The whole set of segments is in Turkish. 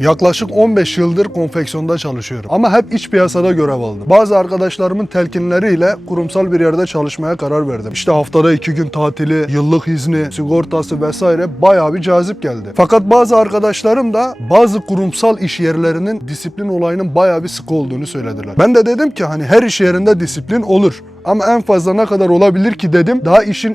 Yaklaşık 15 yıldır konfeksiyonda çalışıyorum. Ama hep iç piyasada görev aldım. Bazı arkadaşlarımın telkinleriyle kurumsal bir yerde çalışmaya karar verdim. İşte haftada 2 gün tatili, yıllık izni, sigortası vesaire bayağı bir cazip geldi. Fakat bazı arkadaşlarım da bazı kurumsal iş yerlerinin disiplin olayının bayağı bir sıkı olduğunu söylediler. Ben de dedim ki hani her iş yerinde disiplin olur. Ama en fazla ne kadar olabilir ki dedim. Daha işin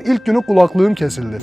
ilk günü kulaklığım kesildi.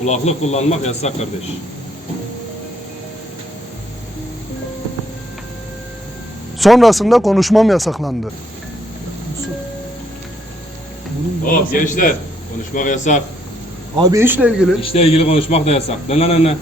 Kulaklık kullanmak yasak kardeş. Sonrasında konuşmam yasaklandı. Hop gençler. Konuşmak yasak. Abi işle ilgili. İşle ilgili konuşmak da yasak. Lan lan lan.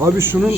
Abi şunun...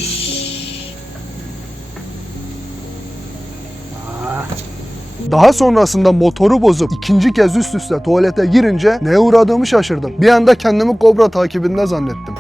Daha sonrasında motoru bozup ikinci kez üst üste tuvalete girince neye uğradığımı şaşırdım. Bir anda kendimi kobra takibinde zannettim.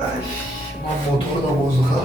Ay, motor da bozuk ha.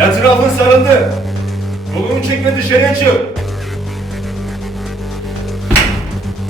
Etrafın sarıldı. Kolumu çekme dışarıya çık.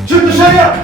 Çık dışarıya.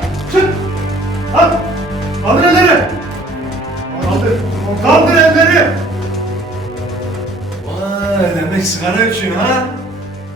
Demek sigara içiyorsun ha?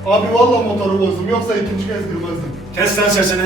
Abi valla motoru bozdum yoksa ikinci kez girmezdim. Kes lan sesini.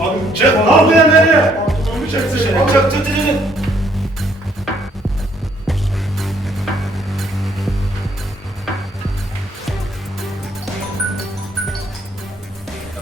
Abi çık. Kaldır elleri. Kolumu çek dışarıya. Çık tut tut tut.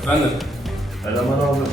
Efendim. Eleman aldım.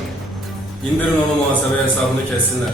indirin onu muhasebe hesabını kessinler.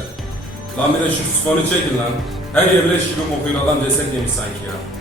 Lan bir de şu sifonu çekin lan. Her yer leş gibi kokuyor adam ceset yemiş sanki ya.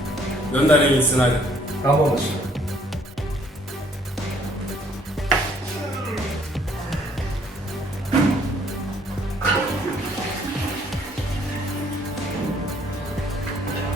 Gönderin gitsin hadi. Tamam.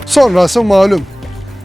Sonrası malum.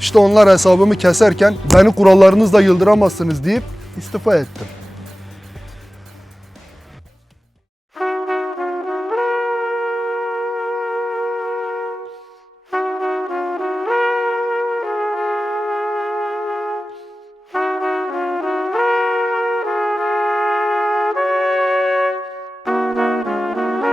İşte onlar hesabımı keserken beni kurallarınızla yıldıramazsınız deyip istifa ettim.